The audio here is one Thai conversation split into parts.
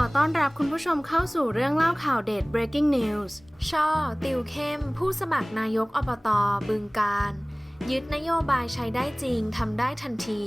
อต้อนรับคุณผู้ชมเข้าสู่เรื่องเล่าข่าวเด็ด breaking news ช่อ ติวเข้ม ผู้สมัครนายกอบตบึงการ ยึดนโยบายใช้ได้จริงทำได้ทันที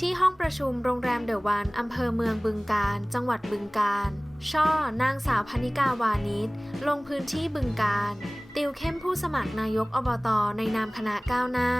ที่ห้องประชุมโรงแรมเดอะวันอำเภอเมืองบึงการ จังหวัดบึงการ ช่อ นางสาวพนิกาวานิชลงพื้นที่บึงการ ติวเข้มผู้สมัครนายกอบตในนามคณะก้าวหน้า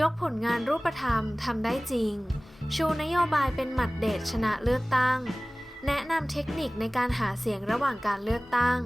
ยกผลงานรูปธรรมทำได้จริง ชูนโยบายเป็นหมัดเด็ดชนะเลือกตั้ง แนะนำเทคนิคในการหาเสียงระหว่างการเลือกตั้ง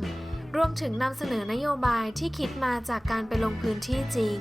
รวมถึงนำเสนอนโยบายที่คิดมาจากการไปลงพื้นที่จริง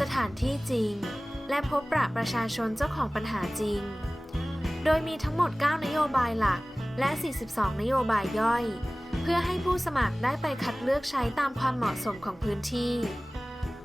สถานที่จริง และพบปะประชาชนเจ้าของปัญหาจริง โดยมีทั้งหมด 9 นโยบายหลักและ 42 นโยบายย่อย เพื่อให้ผู้สมัครได้ไปคัดเลือกใช้ตามความเหมาะสมของพื้นที่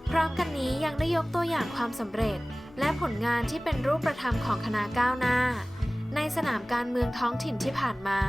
พร้อมกันนี้ยังได้ยกตัวอย่างความสำเร็จ และผลงานที่เป็นรูปธรรมของคณะก้าวหน้า ในสนามการเมืองท้องถิ่นที่ผ่านมา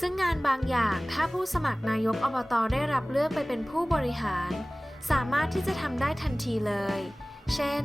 ซึ่งงานบางอย่างถ้าผู้สมัครนายกอบตได้รับเลือกไปเป็นผู้บริหาร สามารถที่จะทำได้ทันทีเลย เช่น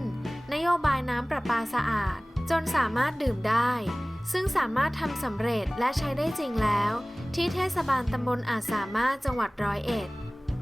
นโยบายน้ำประปาสะอาด จนสามารถดื่มได้ ซึ่งสามารถทำสำเร็จและใช้ได้จริงแล้ว ที่เทศบาลตำบลอาจสามารถจังหวัดร้อยเอ็ด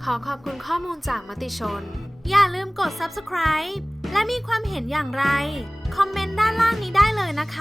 ขอขอบคุณข้อมูลจากมติชน อย่าลืมกด subscribe และมีความเห็นอย่างไร คอมเมนต์ด้านล่างนี้ได้เลยนะคะ